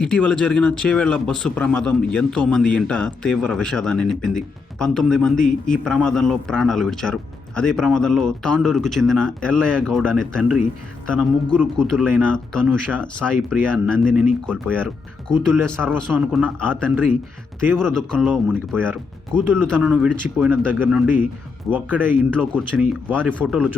ఇటీవల జరిగిన చేవేళ్ళ బస్సు ప్రమాదం ఎంతో మంది ఇంట తీవ్ర విషాదాన్ని నింపింది. పంతొమ్మిది మంది ఈ ప్రమాదంలో ప్రాణాలు విడిచారు. అదే ప్రమాదంలో తాండూరుకు చెందిన ఎల్లయ్య గౌడ్ అనే తండ్రి తన ముగ్గురు కూతుర్లైన తనూష సాయి ప్రియ నందినిని కోల్పోయారు. కూతుళ్ళే సర్వస్వం అనుకున్న ఆ తండ్రి తీవ్ర దుఃఖంలో మునిగిపోయారు. కూతుళ్ళు తనను విడిచిపోయిన దగ్గర నుండి ఒక్కడే ఇంట్లో కూర్చుని వారి ఫోటోలు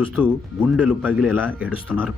చూస్తూ గుండెలు పగిలేలా ఏడుస్తున్నారు.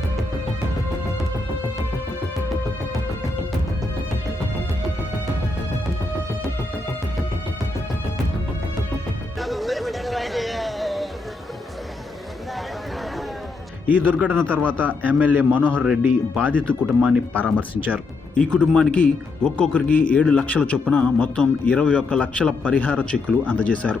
ఈ దుర్ఘటన తర్వాత ఎమ్మెల్యే మనోహర్ రెడ్డి బాధిత కుటుంబాన్ని పరామర్శించారు. ఈ కుటుంబానికి ఒక్కొక్కరికి ఏడు లక్షల చొప్పున మొత్తం ఇరవై ఒక్క లక్షల పరిహార చెక్కులు అందజేశారు.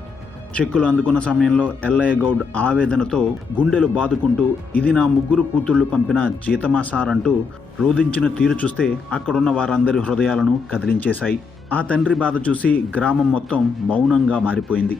చెక్కులు అందుకున్న సమయంలో ఎల్లయ్య గౌడ్ ఆవేదనతో గుండెలు బాదుకుంటూ ఇది నా ముగ్గురు కూతుళ్ళు పంపిన జీతమా సార్ అంటూ రోధించిన తీరు చూస్తే అక్కడున్న వారందరి హృదయాలను కదిలించేశాయి. ఆ తండ్రి బాధ చూసి గ్రామం మొత్తం మౌనంగా మారిపోయింది.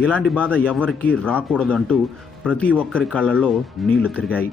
ఇలాంటి బాధ ఎవరికీ రాకూడదంటూ ప్రతి ఒక్కరి కళ్ళల్లో నీళ్ళు తిరిగాయి.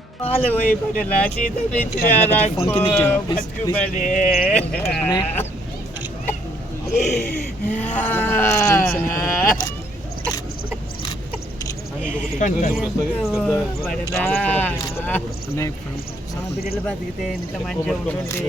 బిడ్డలు బతికితే ఇంత మంచిగా ఉంటుంది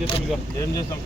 చేస్తాం ఏం చేస్తాం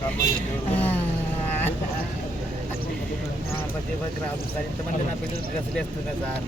ప్రతి ఒక్క రాదు సార్. ఇంతమంది నా బిడ్డలు డ్రెస్సులు వేస్తున్నా సార్.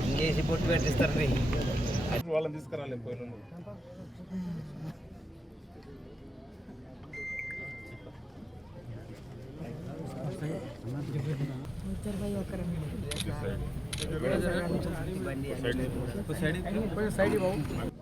ఇంకేసి బొట్టు పెట్టిస్తారు నీ. వాళ్ళని తీసుకురాలేం పోయిన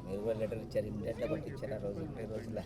మీరు కూడా లెటర్ ఇచ్చారు. ఇమ్మీడియట్గా పట్టించారు ఆ రోజు? ఇరవై రోజుల.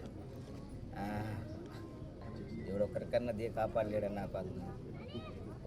ఎవడు ఒక్కరికన్నా దే కాపాడలేడు నాకు అది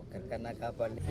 ఒక్కరికన్నా కాపాడి.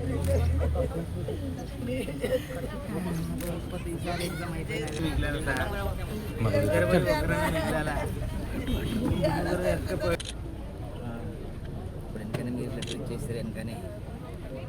ఇప్పుడు ఎందుకని మీరు లెటర్ చేస్తారు ఎందుకని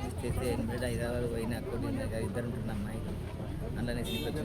ఇచ్చేస్తే ఎనిమిది ఐదు ఆరు పోయిన అక్కడ ఇద్దరు ఉంటున్న అమ్మాయి అందులోనే తీసుకొచ్చిన